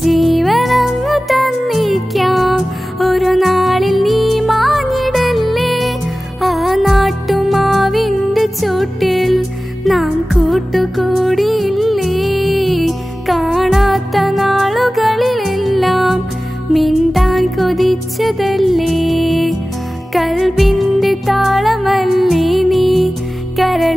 जी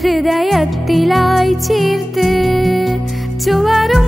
ഹൃദയത്തിലായി ചേർത്ത് ചുവരും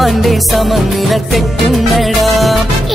പാണ്ഡെ സമനില തെറ്റുന്നടാ.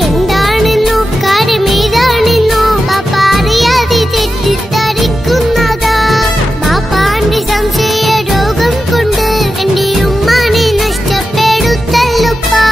എന്താണെന്നോ കരമേതാണെന്നോ പാപ്പ അറിയാതെ തെറ്റിദ്ധരിക്കുന്നതാ. പാപ്പാന്റെ സംശയ രോഗം കൊണ്ട് എന്റെ ഉമ്മാനെ നഷ്ടപ്പെടുത്തല്ലുപ്പാ.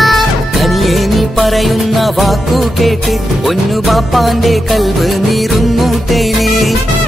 തനിയെ നീ പറയുന്ന വാക്കു കേട്ട് ഒന്നു പാപ്പാന്റെ കൽവ് നീറുന്നു തേനെ.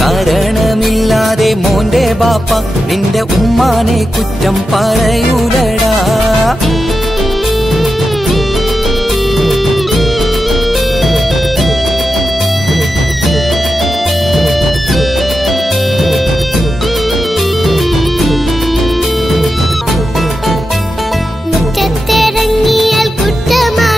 കാരണം മോന്റെ ബാപ്പ നിന്റെ ഉമ്മാനെ കുറ്റം പറയൂലടാ.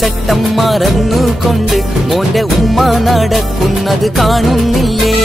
ചട്ടം മറന്നുകൊണ്ട് മോന്റെ ഉമ്മ നടക്കുന്നത് കാണുന്നില്ലേ?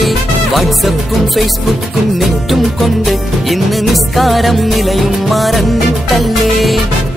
വാട്സപ്പും ഫേസ്ബുക്കും നെറ്റും കൊണ്ട് ഇന്ന് നിസ്കാരം നിലയും മറന്നിട്ടല്ലേ?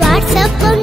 വാട്സപ്പും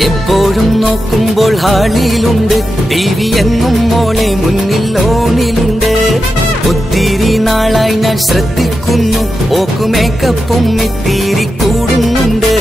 എപ്പോഴും നോക്കുമ്പോൾ ഹാളിയിലുണ്ട് ടി വി എന്നും മോളെ മുന്നിൽ ഓണിലുണ്ട്. ഒത്തിരി നാളായി ഞാൻ ശ്രദ്ധിക്കുന്നു. ഓക്കുമേക്കപ്പും ഇത്തിരി കൂടുന്നുണ്ട്.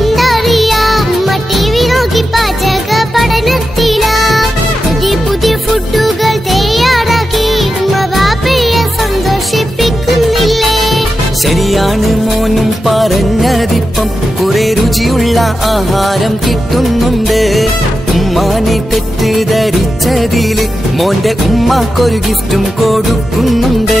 ഉള്ള ആഹാരം കിട്ടുന്നുണ്ട്. ഉമ്മാനെ തെറ്റിദ്ധരിച്ചതിൽ മോന്റെ ഉമ്മാക്കൊരു ഗിഫ്റ്റും കൊടുക്കുന്നുണ്ട്.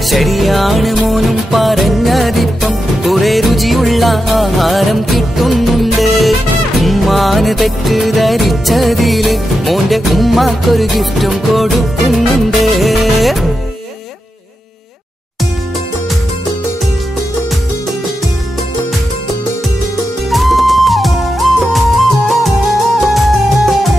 ശരിയാണ് മോനും പറഞ്ഞതിപ്പം. കുറെ രുചിയുള്ള ആഹാരം കിട്ടുന്നുണ്ട്. ഉമ്മാന് തെറ്റിദ്ധരിച്ചതിൽ മോന്റെ ഉമ്മാക്കൊരു ഗിഫ്റ്റും കൊടുക്കുന്നുണ്ട്.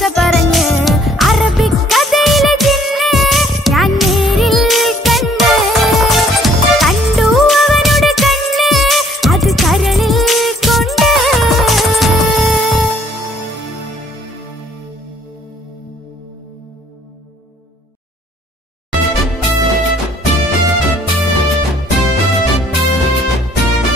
separé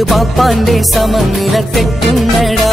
കണ്ട് പാപ്പാന്റെ സമനില തെറ്റുന്നടാ.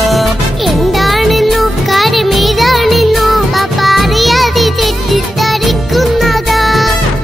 എന്താണെന്നോ? കാര്യമേതാണെന്നോ പാപ്പ അറിയാതെ തെറ്റിദ്ധരിക്കുന്നതാ.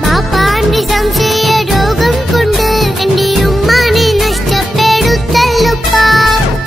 പാപ്പാന്റെ സംശയ രോഗം കൊണ്ട് എന്റെ ഉമ്മാനെ നഷ്ടപ്പെടുത്തല്ലുപ്പാ.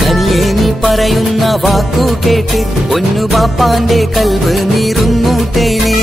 തനിയെ നീ പറയുന്ന വാക്കു കേട്ട് ഒന്നു പാപ്പാന്റെ കൽവ് നീറുന്നു തേനേ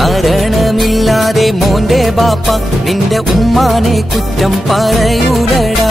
കാരണമില്ലാതെ മോന്റെ ബാപ്പ നിന്റെ ഉമ്മാനെ കുറ്റം പറയൂലടാ.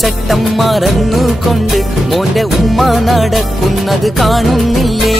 ചട്ടം മറന്നുകൊണ്ട് മോന്റെ ഉമ്മ നടക്കുന്നത് കാണുന്നില്ലേ?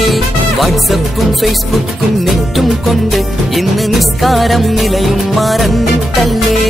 വാട്സപ്പും ഫേസ്ബുക്കും നെറ്റും കൊണ്ട് ഇന്ന് നിസ്കാരം നിലയും മറന്നിട്ടല്ലേ?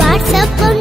വാട്സപ്പും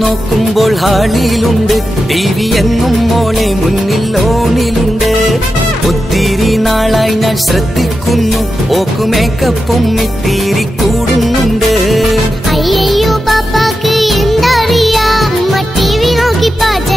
നോക്കുമ്പോൾ ഹാളിയിലുണ്ട് ടി വി എന്നും മോളെ മുന്നിൽ ലോണിലുണ്ട് ഒത്തിരി നാളായി ഞാൻ ശ്രദ്ധിക്കുന്നു. ഓക്ക് മേക്കപ്പും ഇത്തിരി കൂടുന്നുണ്ട്. അയ്യോ പാപ്പാക്ക് എന്തറിയാം? ടി വി നോക്കി പാട്ട്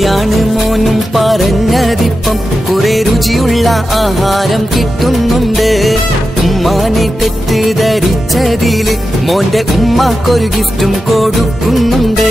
ശരിയാണ് മോനും പറഞ്ഞതിപ്പം കുറെ രുചിയുള്ള ആഹാരം കിട്ടുന്നുണ്ട്. ഉമ്മാനെ തെറ്റിദ്ധരിച്ചതിൽ മോന്റെ ഉമ്മാക്കൊരു ഗിഫ്റ്റും കൊടുക്കുന്നുണ്ട്.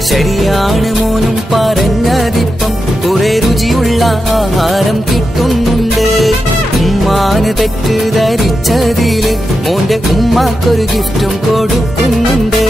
ശരിയാണ് മോനും പറഞ്ഞതിപ്പം കുറെ രുചിയുള്ള ആഹാരം കിട്ടുന്നുണ്ട്. ഉമ്മാന് തെറ്റിദ്ധരിച്ചതിൽ മോന്റെ ഉമ്മാക്കൊരു ഗിഫ്റ്റും കൊടുക്കുന്നുണ്ട്.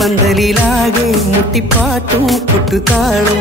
മംഗലപ്പന്തലിലാകെ മുട്ടിപ്പാട്ടും കുട്ടുതാളും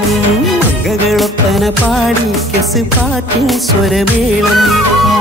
മംഗകളൊപ്പന പാടി കെസ് പാട്ടിൻ സ്വരമേളം.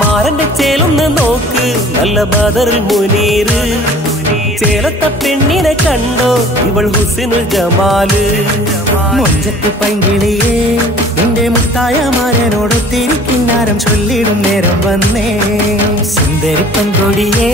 മാറന്റെ ചേലൊന്ന് നോക്ക് നല്ല ബദറിൽ മുനീറ്. ചേലത്ത പെണ്ണിനെ കണ്ടോ ഇവൾ ഹുസിനുൽ ജമാൽ. മൊഞ്ചത്ത് പൈങ്കിളിയേ നിന്റെ മുത്തായ മാരനോടൊത്തിരി കിന്നാരം ചൊല്ലിടും നേരം വന്നേ. സുന്ദരിപ്പൻ കൊടിയേ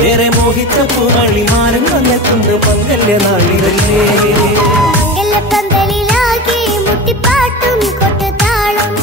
വേറെ മോഹിച്ച പൂവളിമാരൻ വന്നെത്തുന്ന പങ്കല്യ നാളിതല്ലേ. മുട്ടിപ്പാട്ടും കൊട്ടുതാളം.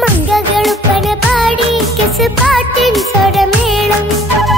മംഗകളുപ്പന പാടി കെസ് പാട്ടിൻ സ്വരമേളം.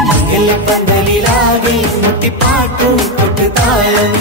മംഗല്യപ്പന്തലിലാകെ മുട്ടിപ്പാട്ടും കൊട്ടുതാളം.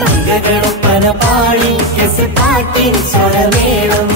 മംഗളൊപ്പന പാടി കെസ് പാട്ടിൻ സ്വരമേളം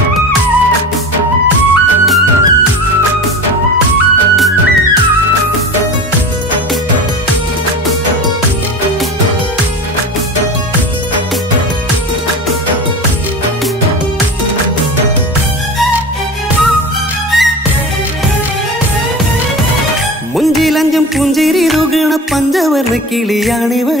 പുഞ്ചിരി തുകണ പഞ്ചവർണ കിളിയാണിവൾ.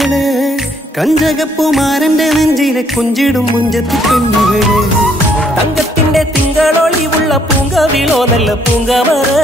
കഞ്ചകപ്പുമാരന്റെ നെഞ്ചിലെ കുഞ്ചിടും മുഞ്ചത്തി പെണ്ണുകൾ തങ്കത്തിന്റെ തിങ്കളൊളിവുള്ള പൂങ്കവിളോ നല്ല പൂങ്കമറ്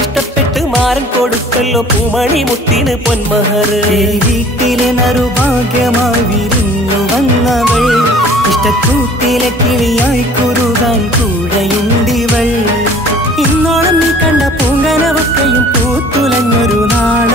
ഇഷ്ടപ്പെട്ട് മാരൻ കൊടുത്തല്ലോ പൂമണി മുത്തിന് പൊന്മഹർ വീട്ടിലെ നറുഭാഗ്യമായി വിരിഞ്ഞു വന്നവൾ. ഇഷ്ടക്കൂട്ടിലെ കിളിയായി കുറുകാൻ കൂടെയുണ്ടിവൾ. ഇന്നോളം നീ കണ്ട പൂങ്കനവൊക്കെയും പൂത്തുലഞ്ഞൊരു നാൾ.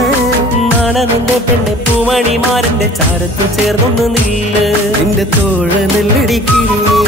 നാണനന്റെ പെണ്ണ് പൂമണിമാരന്റെ ചാരത്തിൽ ചേർന്നൊന്ന് നില്ല്. നിന്റെ തോഴ നെല്ലടിക്കിളിയേ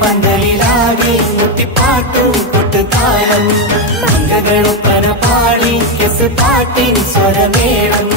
പന്തലിലാകെ മുട്ടിപ്പാട്ടും കൊട്ടുതാളം മംഗകളൊപ്പന പാടി കെസ് പാട്ടിൻ സ്വരമേളം.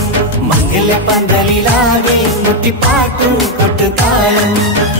മംഗല പന്തലിലാകെ മുട്ടിപ്പാട്ടും കൊട്ടുതാളം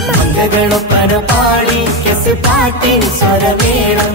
മംഗകളൊപ്പന പാടി കെസ് പാട്ടിൻ സ്വരമേളം.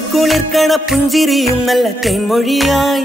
മുള്ളിക്കുളിർക്കണ പുഞ്ചിരിയും നല്ല കൈമൊഴിയായി.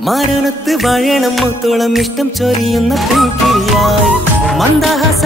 മാരണത്ത് വാഴണം മുത്തോളം ഇഷ്ടം ചൊരിയുന്ന പൂക്കിരിയായി. മന്ദഹാസ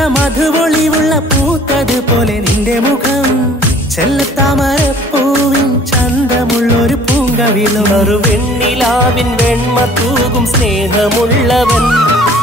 പൂത്തത് പോലെ നിന്റെ മുഖം. ചെല്ലത്താമരപ്പൂവിൻ ചന്തമുള്ളൊരു പൂങ്കവിളും. വെണ്ണിലാവിൻ വെണ്മ തൂകും സ്നേഹമുള്ളവൻ.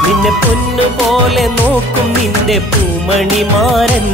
നിന്നെ പൊന്നുപോലെ നോക്കും നിന്റെ പൂമണിമാരൻ.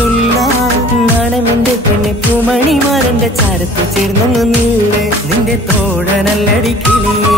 കിന്നാരമുണ്ടേറെ ചൊല്ലാണെന്റെ പെണ്ണെ പൂമണിമാരന്റെ ചാരത്ത് ചേർന്നൊന്ന് നില്ലേ. നിന്റെ തോഴനല്ലടിക്കിളിയേ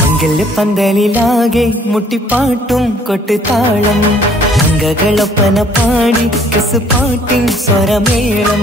മംഗല്യ പന്തലിലാകെ മുട്ടിപ്പാട്ടും കൊട്ടുതാളം അംഗകളൊപ്പന പാടി കെസ് പാട്ടിൻ സ്വരമേളം.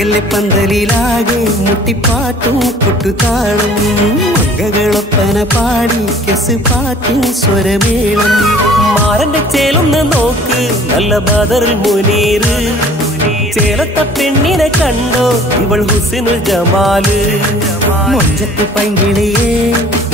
മംഗല്യ പന്തലിലാകെ മുട്ടിപ്പാട്ടും കൊട്ടുതാളം മംഗകളൊപ്പന പാടി കെസ് പാട്ടും സ്വരമേളം. മാറന്റെ ചേലൊന്ന് നോക്ക് നല്ല ബദറിൽ മുനീറ്. ചേലത്ത പെണ്ണിനെ കണ്ടോ ഇവൾ ഹുസിനുൽ ജമാൽ. മുഞ്ചത്ത് പൈങ്കിളിയേ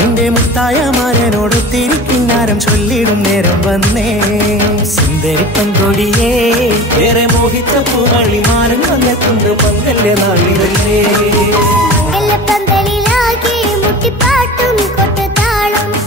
എന്റെ മുത്തായ മാരനോട് തിരിക്കിന്നാരം ചൊല്ലിടും നേരം വന്നേ. സുന്ദരിപ്പൻ കൊടിയേ വേറെ മോഹിച്ച പൂവളിമാരൻ വന്നെത്തുന്ന പങ്കല്യ നാളിതല്ലേ. മുട്ടിപ്പാട്ടും കാലമീ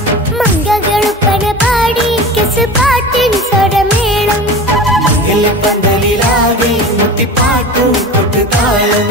కోటి పాటు కొట్టుతాళం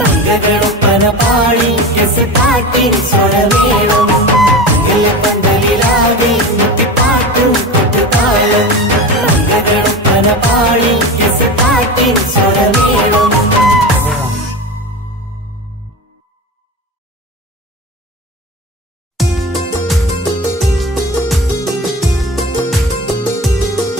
మంగళం పన పాడి కెసి పాటి స్వరమేళం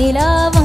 நிலாவா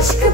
aşkım